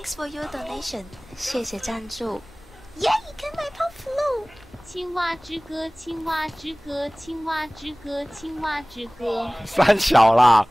Thanks for your donation，谢谢赞助。耶，可以买泡芙喽！青蛙之歌，青蛙之歌，青蛙之歌，青蛙之歌。三小啦。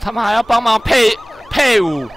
他们还要帮忙配配舞，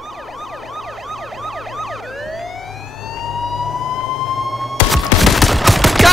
干！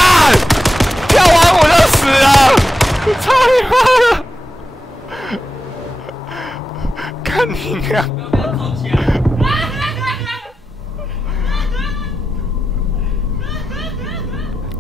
跳完舞就死了，我操你妈的！看你啊！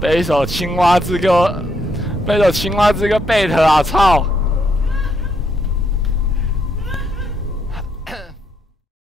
背一首青蛙之歌，背一首青蛙之歌，贝特啊，操！